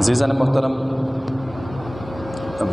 अजीज़ा मोहतरम,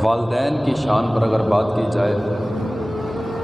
वालदेन की शान पर अगर बात की जाए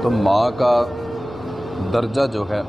तो माँ का दर्जा जो है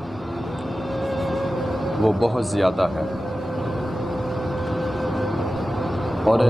वो बहुत ज़्यादा है। और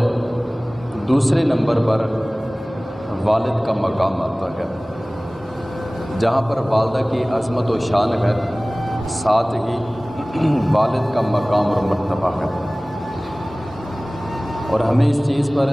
दूसरे नंबर पर वालिद का मकाम आता है, जहाँ पर वालदा की अज़मत व शान है, साथ ही वालिद का मकाम और मरतबा है। और हमें इस चीज़ पर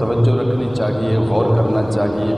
तवज्जो रखनी चाहिए, गौर करना चाहिए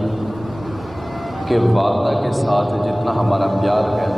कि वालदा के साथ जितना हमारा प्यार है,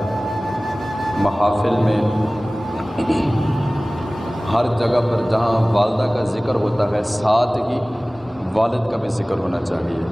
महाफिल में हर जगह पर जहाँ वालदा का ज़िक्र होता है, साथ ही वालद का भी ज़िक्र होना चाहिए।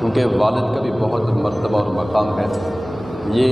क्योंकि वालद का भी बहुत मरतबा और मकाम है। ये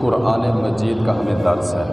कुरान मजीद का हमें दर्स है।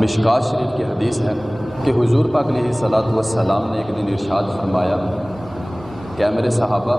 मिशकात शरीफ की हदीस है कि हुजूर पाक सलात वसलाम ने एक दिन इरशाद फरमाया क्या मेरे सहाबा,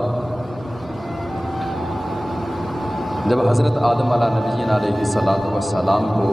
जब हज़रत आदम अला नबी सलात वसलाम को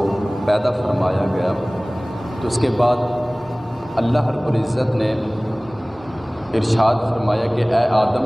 पैदा फरमाया गया तो उसके बाद अल्लाह रब्ज़त ने इरशाद फरमाया कि ए आदम,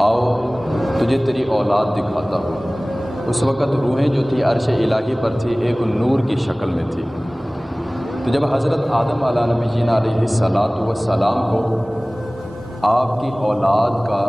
आओ, तुझे तेरी औलाद दिखाता हूँ। उस वक़्त रूहें जो थी अरश इलाही पर थी, एक नूर की शक्ल में थी। तो जब हज़रत आदम नबी सलात वसलाम को आपकी औलाद का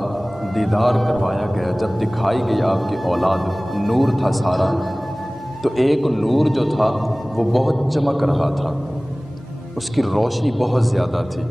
दीदार करवाया गया, जब दिखाई गई आपकी औलाद, नूर था सारा तो एक नूर जो था, वो बहुत चमक रहा था। उसकी रोशनी बहुत ज़्यादा थी।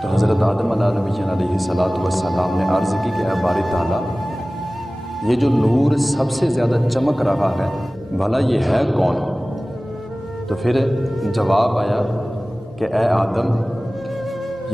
तो हज़रत आदम नबी सलात वसलाम ने अर्ज़ की कि बारी ताला, ये जो नूर सबसे ज़्यादा चमक रहा है, भला ये है कौन? तो फिर जवाब आया कि ए आदम,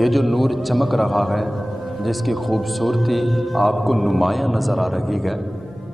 ये जो नूर चमक रहा है, जिसकी खूबसूरती आपको नुमाया नज़र आ रही है,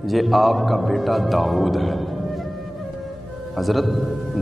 ये आपका बेटा दाऊद है। हज़रत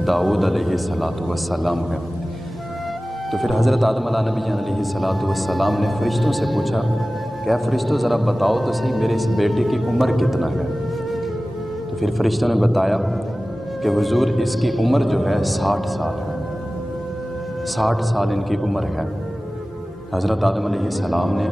दाऊद सलाम है। तो फिर हज़रत आदम नबी सलाम ने फ़रिश्तों से पूछा, क्या फ़रिश्तों ज़रा बताओ तो सही मेरे इस बेटे की उम्र कितना है? तो फिर फ़रिश्तों ने बताया कि हुजूर, इसकी उम्र जो है साठ साल है। साठ साल इनकी उम्र है। हज़रत आदम सलाम ने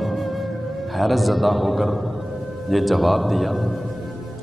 हैरत ज़दा होकर ये जवाब दिया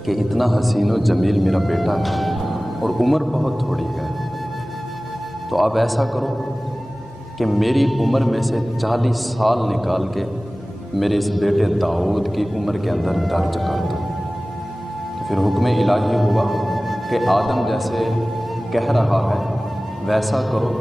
कि इतना हसीन व जमील मेरा बेटा है और उम्र बहुत थोड़ी है। तो आप ऐसा करो कि मेरी उम्र में से चालीस साल निकाल के मेरे इस बेटे दाऊद की उम्र के अंदर दर्ज कर दो। तो फिर हुक्म इलाही हुआ। कि आदम जैसे कह रहा है, वैसा करो।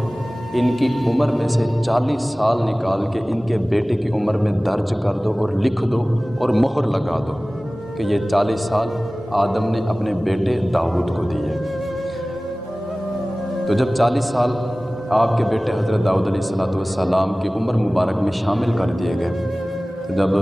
इनकी उम्र में से 40 साल निकाल के इनके बेटे की उम्र में दर्ज कर दो और लिख दो और मोहर लगा दो कि ये 40 साल आदम ने अपने बेटे दाऊद को दिए। तो जब 40 साल आपके बेटे हज़रत दाऊद सलाम की उम्र मुबारक में शामिल कर दिए गए तो जब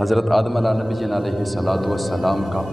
हज़रत आदम नबी सलाम का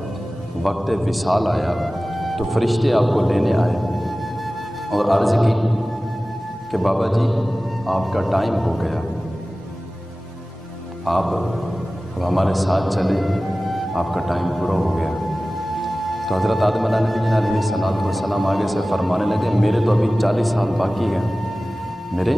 वक्त विसाल आया तो फरिश्ते आपको लेने आए। और अर्ज़ की कि बाबा जी, आपका टाइम हो गया। आप, अब हमारे साथ चले, आपका टाइम पूरा हो गया। तो हज़रत आदम नबी सलाम आगे से फरमाने लगे, मेरे तो अभी चालीस साल बाकी हैं। मेरे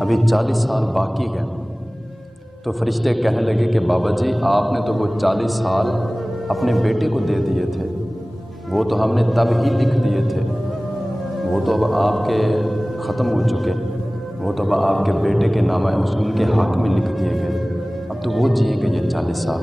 अभी चालीस साल बाकी हैं। तो फरिश्ते कहने लगे कि बाबा जी, आपने तो वो चालीस साल अपने बेटे को दे दिए थे। वो तो हमने तब ही लिख दिए थे। वो तो अब आपके ख़त्म हो चुके वो तो अब आपके बेटे के नाम आए उनके हक में लिख दिए गए। अब तो वो जिएगा ये चालीस साल।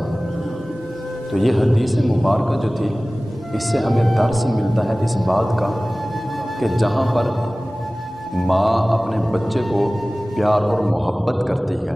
तो ये हदीस मुबारक जो थी, इससे हमें दर्स मिलता है इस बात का कि जहाँ पर माँ अपने बच्चे को प्यार और मोहब्बत करती है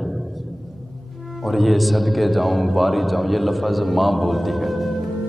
और ये सदके जाऊँ, बारी जाऊँ, ये लफ्ज़ माँ बोलती है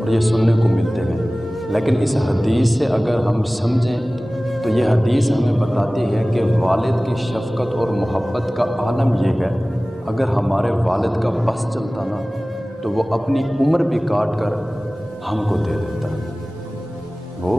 और ये सुनने को मिलते हैं। लेकिन इस हदीस से अगर हम समझें तो ये हदीस हमें बताती है कि वालिद की शफ़क़त और मोहब्बत का आलम ये है, अगर हमारे वालिद का बस चलता ना तो वो अपनी उम्र भी काट कर हमको दे देता। वो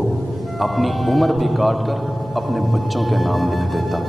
अपनी उम्र भी काट कर अपने बच्चों के नाम लिख देता।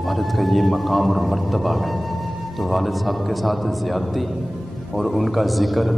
वालिद का ये मकाम और मरतबा है। तो वालिद साहब के साथ ज़्यादती और उनका ज़िक्र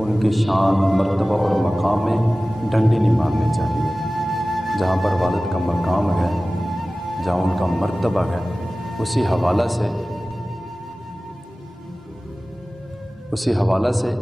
उनकी शान, मरतबा और मकाम में डंडी नहीं मारनी चाहिए। जहाँ पर वालिद का मकाम है, जहाँ उनका मरतबा है, उसी हवाला से, उसी हवाला से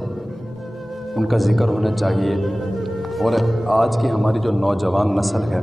उनका ज़िक्र होना चाहिए। और आज की हमारी जो नौजवान नस्ल है,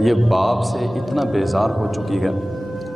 ये बाप से इतना बेजार हो चुकी है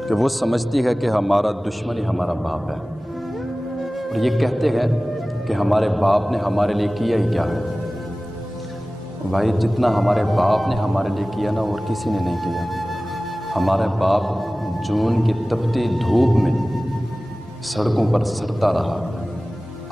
कि वो समझती है कि हमारा दुश्मन ही हमारा बाप है। और ये कहते हैं कि हमारे बाप ने हमारे लिए किया ही क्या है? भाई, जितना हमारे बाप ने हमारे लिए किया ना, और किसी ने नहीं किया। हमारे बाप जून की तपती धूप में सड़कों पर सड़ता रहा,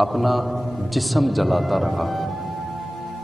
अपना जिसम जलाता रहा।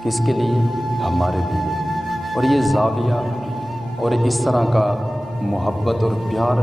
किसके लिए? हमारे लिए। और ये जाविया और इस तरह का मोहब्बत और प्यार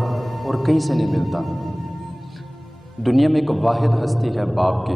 और कहीं से नहीं मिलता। दुनिया में एक वाहिद हस्ती है बाप की,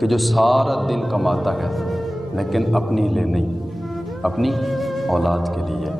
कि जो सारा दिन कमाता है, लेकिन अपनी लिए नहीं, अपनी औलाद के लिए।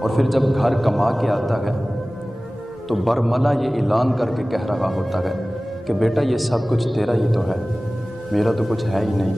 और फिर जब घर कमा के आता है तो बरमला ये ऐलान करके कह रहा होता है कि, बेटा, ये सब कुछ तेरा ही तो है, मेरा तो कुछ है ही नहीं।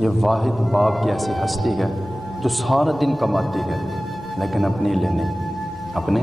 ये वाहिद बाप की ऐसी हस्ती है, जो सारा दिन कमाती है, लेकिन अपने लिए नहीं, अपने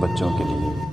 बच्चों के लिए।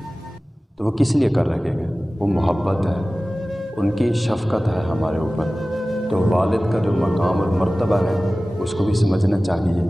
तो वो किस लिए कर रहे हैं वो मोहब्बत है। उनकी शफकत है हमारे ऊपर। तो वालिद का जो मकाम और मर्तबा है, उसको भी समझना चाहिए।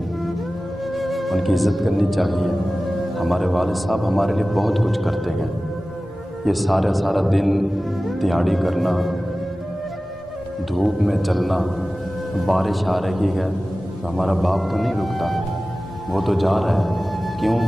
उनकी इज़्ज़त करनी चाहिए। हमारे वालिद साहब हमारे लिए बहुत कुछ करते हैं। ये सारा सारा दिन दिहाड़ी करना, धूप में चलना, बारिश आ रही है तो हमारा बाप तो नहीं रुकता। वो तो जा रहा है। क्यों?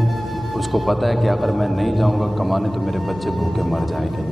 उसको पता है कि अगर मैं नहीं जाऊँगा कमाने तो मेरे बच्चे भूखे मर जाएँगे।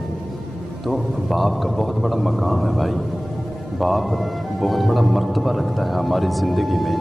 तो बाप का बहुत बड़ा मकाम है भाई। बाप बहुत बड़ा मरतबा रखता है हमारी ज़िंदगी में।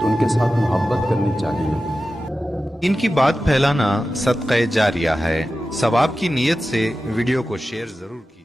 तो उनके साथ मोहब्बत करनी चाहिए। इनकी बात फैलाना सदक़ जारिया है। सवाब की नीयत से वीडियो को शेयर ज़रूर कीजिए।